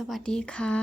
สวัสดีค่ะ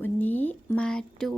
วันนี้มาดู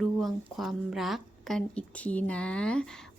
ดวงความรักกันอีกทีนะ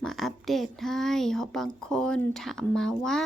มาอัปเดตให้เพราะบางคนถามมาว่า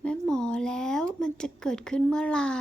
แม่หมอแล้วมันจะเกิดขึ้นเมื่อไหร่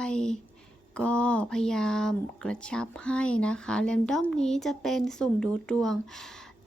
ก็พยายามกระชับให้นะคะแรมดอมนี้จะเป็นสุ่มดูดวง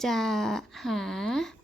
จะหา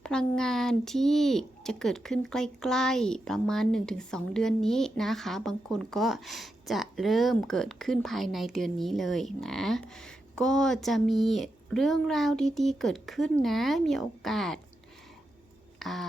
พลังงานที่จะเกิดขึ้นใกล้ ๆ ประมาณ 1-2 เดือนนี้นะคะ บางคนก็จะเริ่มเกิดขึ้นภายในเดือนนี้เลยนะ ก็จะมีเรื่องราวดีๆ เกิดขึ้นนะ มีโอกาส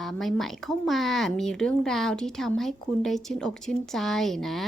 าใหม่ๆเข้ามา มีเรื่องราวที่ทำให้คุณได้ชื่นอกชื่นใจนะ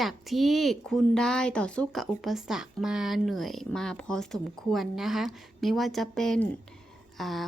จากที่คุณได้ต่อสู้กับอุปสรรคมาเหนื่อยมาพอสมควรนะคะ ไม่ว่าจะเป็น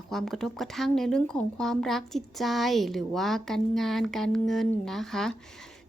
ความกระทบกระทั่งในเรื่องของความรักจิตใจ หรือว่าการงานการเงินนะคะ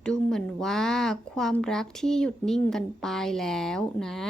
ดูเหมือนว่าความรักที่หยุดนิ่งกันไปแล้วนะ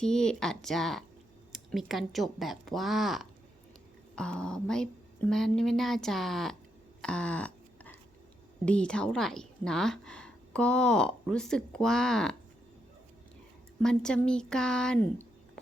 ที่อาจจะมีการจบแบบว่าออไม่มันไม่น่าจะดีเท่าไหร่นะ ก็รู้สึกว่า มันจะมีการ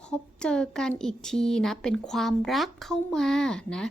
พบเจอกันอีกทีนะ เป็นความรักเข้ามานะ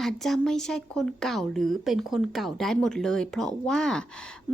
อาจจะไม่ใช่คนเก่าหรือเป็นคนเก่าได้หมดเลย เพราะว่า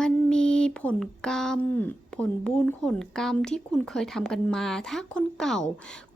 มันมีผลกรรม ผลบุญผลกรรมที่คุณเคยทำกันมา ถ้าคนเก่า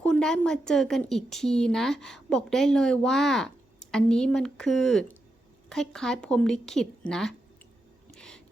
คุณได้มาเจอกันอีกทีนะ บอกได้เลยว่า อันนี้มันคือ คล้ายๆพรมลิขิตนะ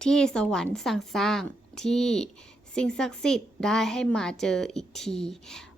ที่สวรรค์สั่งสร้างที่สิ่งศักดิ์สิทธิ์ได้ให้มาเจออีกที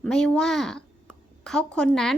ไม่ว่าเขาคนนั้น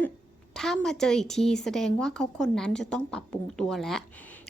ถ้ามาเจออีกทีแสดงว่าเขาคนนั้นจะต้องปรับปรุงตัวแล้ว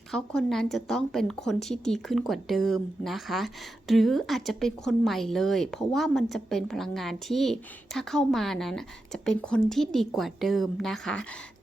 เขาคนนั้นจะต้องเป็นคนที่ดีขึ้นกว่าเดิมนะคะ หรืออาจจะเป็นคนใหม่เลย เพราะว่ามันจะเป็นพลังงานที่ถ้าเข้ามานั้นจะเป็นคนที่ดีกว่าเดิมนะคะ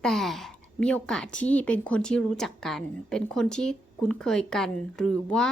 แต่มีโอกาสที่เป็นคนที่รู้จักกัน เป็นคนที่ คุ้นเคยกัน หรือว่า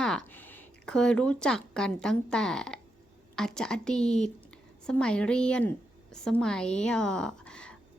เคยรู้จักกันตั้งแต่อาจจะอดีต สมัยเรียน สมัย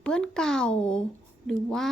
เพื่อนเก่า หรือว่า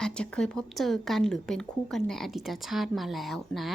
อาจจะเคยพบเจอกันหรือเป็นคู่กันในอดีตชาติมาแล้วนะ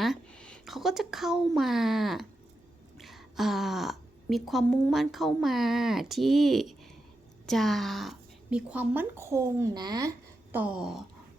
เขาก็จะเข้ามาามีความมุ่งมั่นเข้ามาที่จะมีความมั่นคงนะ ต่อ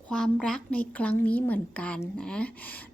ความรักในครั้งนี้เหมือนกันนะ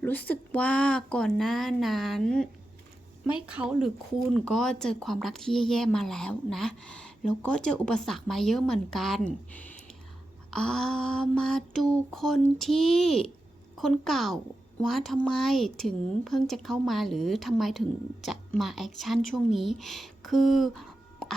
รู้สึกว่าก่อนหน้านั้น ไม่เขาหรือคุณก็เจอความรักที่แย่ๆมาแล้วนะ แล้วก็เจออุปสรรคมาเยอะเหมือนกันามาดูคนที่คนเก่าว่าทำไมถึงเพิ่งจะเข้ามาหรือทำไมถึงจะมาแอคชั่นช่วงนี้ คืออ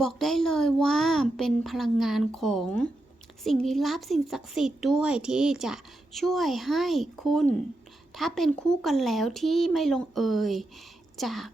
บอกได้เลยว่าเป็นพลังงานของ สิ่งลี้ลับสิ่งศักดิ์สิทธิ์ด้วยที่จะช่วยให้คุณ ถ้าเป็นคู่กันแล้วที่ไม่ลงเอยจาก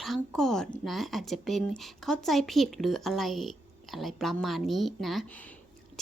ครั้งก่อนนะ อาจจะเป็นเข้าใจผิดหรืออะไรอะไรประมาณนี้นะ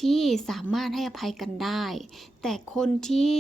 ที่สามารถให้อภัยกันได้ แต่คนที่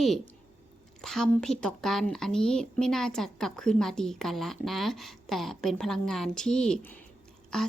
ทำผิดต่อกัน อันนี้ไม่น่าจะกลับคืนมาดีกันละนะ แต่เป็นพลังงานที่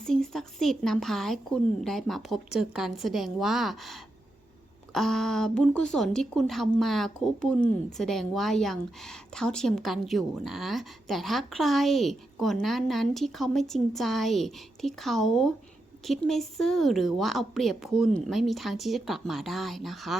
สิ่งศักดิ์สิทธิ์นำพาให้คุณได้มาพบเจอกันแสดงว่าบุญกุศลที่คุณทำมาคู่บุญแสดงว่ายังเท่าเทียมกันอยู่นะ แต่ถ้าใครก่อนหน้านั้นที่เขาไม่จริงใจที่เขาคิดไม่ซื่อหรือว่าเอาเปรียบคุณไม่มีทางที่จะกลับมาได้นะคะ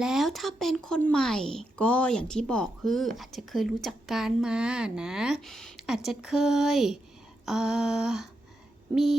แล้วถ้าเป็นคนใหม่ก็อย่างที่บอกคืออาจจะเคยรู้จักกันมานะ อาจจะเคย มี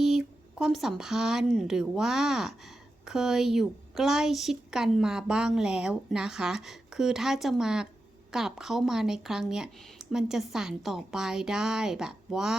ความสัมพันธ์หรือว่าเคยอยู่ใกล้ชิดกันมาบ้างแล้วนะคะ คือถ้าจะมากลับเข้ามาในครั้งเนี้ย มันจะสานต่อไปได้แบบว่า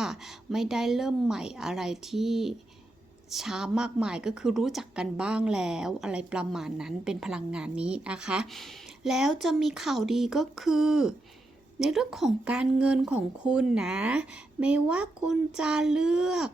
ไม่ได้เริ่มใหม่อะไรที่ช้ามากมายก็คือรู้จักกันบ้างแล้วอะไรประมาณนั้นเป็นพลังงานนี้นะคะ แล้วจะมีข่าวดีก็คือ ในเรื่องของการเงินของคุณนะ ไม่ว่าคุณจะเลือก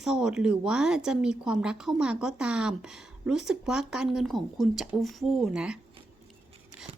โสดหรือว่าจะมีความรักเข้ามาก็ตาม รู้สึกว่าการเงินของคุณจะอู้ฟู่นะ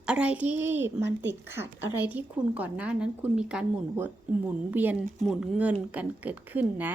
อะไรที่มันติดขัดอะไรที่คุณก่อนหน้านั้นคุณมีการหมุนวนหมุนเวียนหมุนเงินกันเกิดขึ้นนะ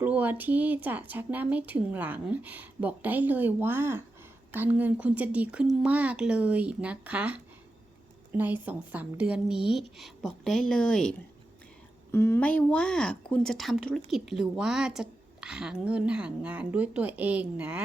กลัวที่จะชักหน้าไม่ถึงหลัง บอกได้เลยว่า การเงินคุณจะดีขึ้นมากเลยนะคะ ในสองสามเดือนนี้ บอกได้เลย ไม่ว่าคุณจะทำธุรกิจหรือว่าจะหาเงินหางานด้วยตัวเองนะ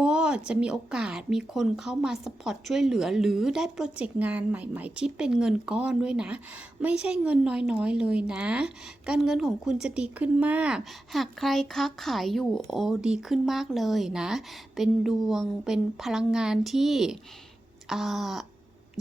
ก็จะมีโอกาสมีคนเข้ามาสปอร์ตช่วยเหลือ หรือได้โปรเจกต์งานใหม่ ๆ ที่เป็นเงินก้อนด้วยนะ ไม่ใช่เงินน้อยๆเลยนะ การเงินของคุณจะดีขึ้นมาก หากใครค้าขายอยู่โอ้ดีขึ้นมากเลยนะ เป็นดวงเป็นพลังงานที่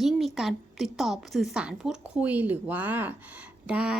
ยิ่งมีการติดต่อสื่อสารพูดคุยหรือว่าได้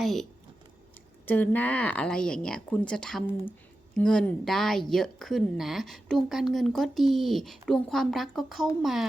เจอหน้าอะไรอย่างเงี้ย คุณจะทำเงินได้เยอะขึ้นนะ ดวงการเงินก็ดี ดวงความรักก็เข้ามา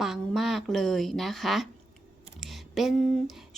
ปังมากเลยนะคะ เป็น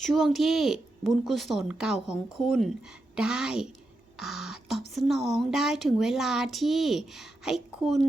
ช่วงที่บุญกุศลเก่าของคุณได้ตอบสนองได้ถึงเวลาที่ให้คุณ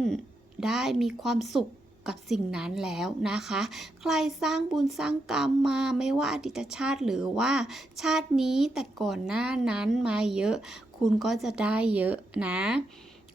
ได้มีความสุข กับสิ่งนั้นแล้วนะคะ ใครสร้างบุญสร้างกรรมมาไม่ว่าอดีตชาติหรือว่าชาตินี้แต่ก่อนหน้านั้นมาเยอะ คุณก็จะได้เยอะนะ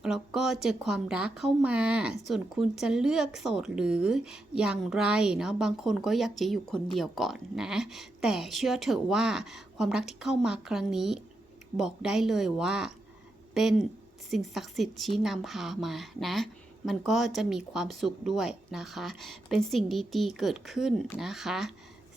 แล้วก็เจอความรักเข้ามา ส่วนคุณจะเลือกโสดหรืออย่างไรเนาะ บางคนก็อยากจะอยู่คนเดียวก่อนนะ แต่เชื่อเถอะว่าความรักที่เข้ามาครั้งนี้ บอกได้เลยว่า เป็นสิ่งศักดิ์สิทธิ์ชี้นำพามานะ มันก็จะมีความสุขด้วยนะคะ เป็นสิ่งดีๆเกิดขึ้นนะคะ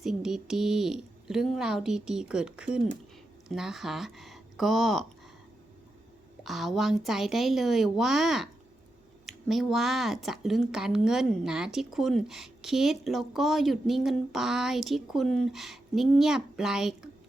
สิ่งดีๆ เรื่องราวดีๆเกิดขึ้นนะคะ ก็วางใจได้เลยว่าไม่ว่าจะเรื่องการเงินนะที่คุณคิดแล้วก็หยุดนิ่งกันไป ที่คุณนิ่งเงียบราย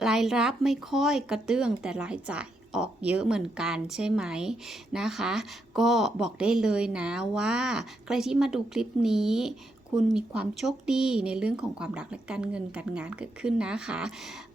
รายรับไม่ค่อยกระเตื้องแต่รายจ่าย ออกเยอะเหมือนกันใช่ไหมนะคะ ก็บอกได้เลยนะว่าใครที่มาดูคลิปนี้คุณมีความโชคดีในเรื่องของความรักและการเงินการงานเกิดขึ้นนะคะ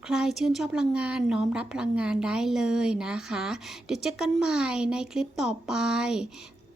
ใครชื่นชอบพลังงานน้อมรับพลังงานได้เลยนะคะ เดี๋ยวเจอกันใหม่ในคลิปต่อไป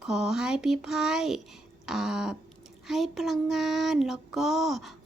ขอให้พี่ไพ่ ให้พลังงานแล้วก็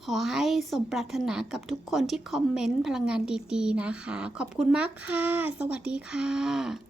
ขอให้สมปรารถนากับทุกคนที่คอมเมนต์พลังงานดีๆนะคะ ขอบคุณมากค่ะ สวัสดีค่ะ